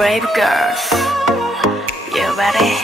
brave girls. You ready?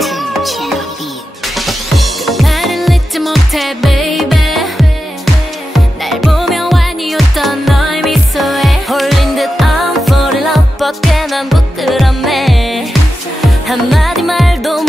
나를 잊지 못해 baby 날 보며 완이 웃던 너의 미소에 홀린 듯 I'm fall in love 밖에 난 부끄럽네 한마디 말도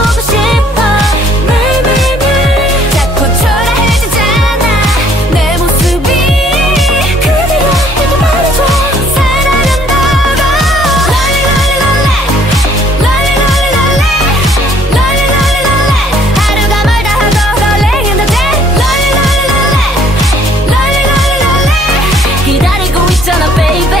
있잖아 baby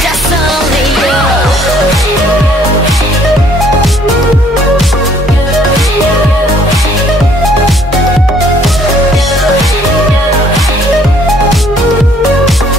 Just only you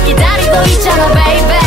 기다리고 있잖아 baby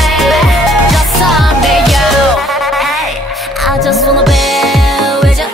Just only you I just wanna be with you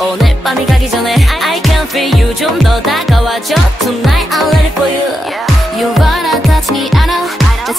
오늘 밤이 가기 전에 I can feel you 좀 더 다가와줘 Tonight I'm ready for you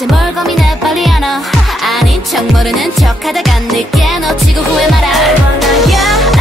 대체 뭘 고민해 빨리 안아 아닌 척 모르는 척 하다가 늦게 놓치고 후회 말아